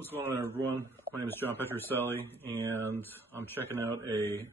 What's going on everyone? My name is John Petrucelli and I'm checking out a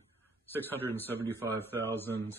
675,000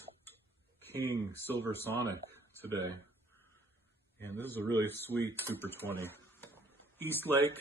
King Silversonic today. And this is a really sweet Super 20. Eastlake,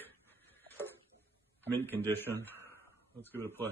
mint condition. Let's give it a play.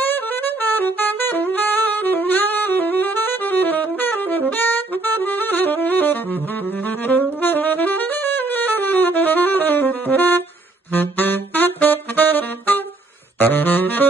Thank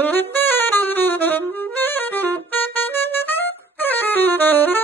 you.